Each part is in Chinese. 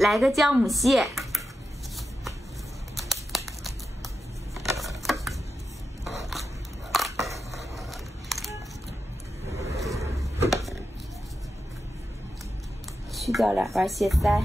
来个姜母蟹。去掉两瓣蟹腮，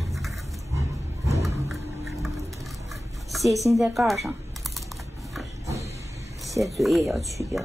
蟹心在盖上，蟹嘴也要去掉。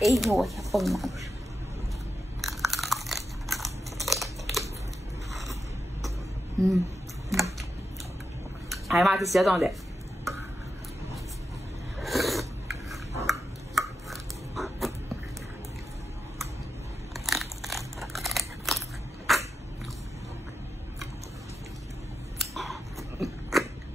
哎呦我天，崩了不是！嗯嗯，哎呀妈，这蟹长的。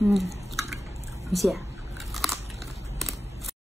嗯，谢谢。